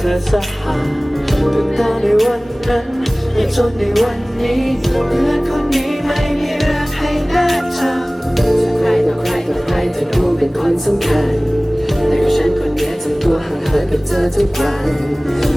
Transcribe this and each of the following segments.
เธอสักหาตื่นตาในวันนั้นและจนในวันนี้เพื่อนคนนี้ไม่มีเรื่องให้น่าจำจะใครต่อใครต่อใครจะดูเป็นคนสำคัญ แต่ก็ฉันคนนี้จำตัวห่างเหินกับเธอทุกวัน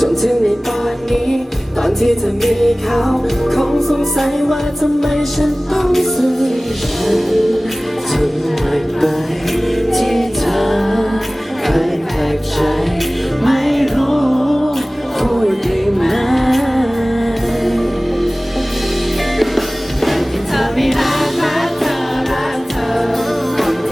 จนถึงในตอนนี้ ตอนที่เธอมีเขาคงสงสัยว่าทำไมฉันต้องสูญอฉันทำไมไป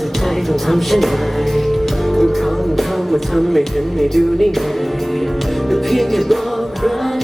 จะใจต้องทำเช่นไรคุณเขามันเข้ามาทำไม่เห็นไม่ดูนี่ไงแต่เพียงแค่บอกรัก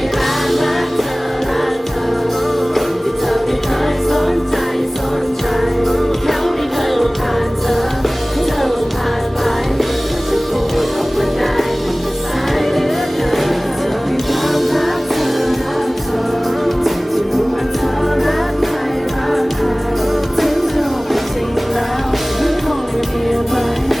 nearby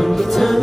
Come to